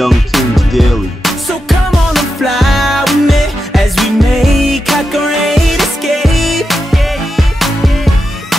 Young Kings Daily. So come on and fly with me as we make a great escape.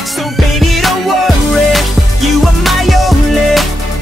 So baby, don't worry, you are my only,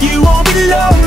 you won't be lonely.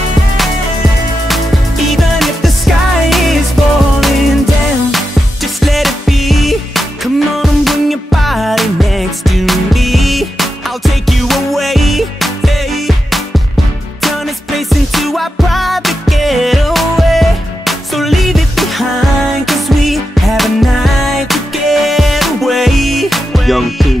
young team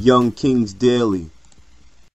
Young Kings Daily.